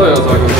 co ja tak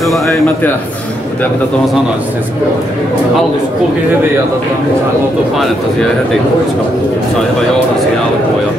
kyllä ei, mä tiedä, tiedä mitä tuohon sanoisi. Siis, aloitus kulki hyvin ja tota, sain luotua painetta siihen heti, koska sain hyvän johdon siihen alkuun. Ja,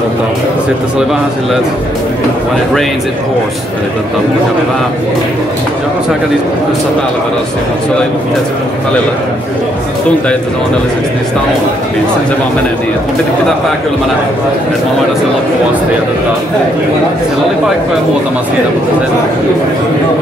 tota, sitten se oli vähän silleen, että when it rains it pours. Eli tota, kävi vähän, sä kävi jossain päällä se oli tietysti, välillä tuntee itse onnelliseksi, niin sitä on. Niin se, se vaan menee niin. Että piti pitää pää kylmänä, että mä hoidan sen loppuun asti. Ja tota, siellä oli paikkoja muutama siitä, mutta sen,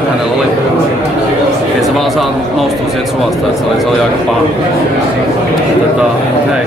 hänellä oli ei se vaan saa noustua siitä suosta, että se oli, se oli aika paha. Tota, hei.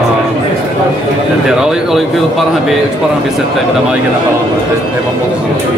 Uh, en tiedä, oli, oli kyllä parhaimpia, yksi parhaimpia settejä, mitä mä oon ikinä pelannut. Ei, ei vaan muuta sanoa.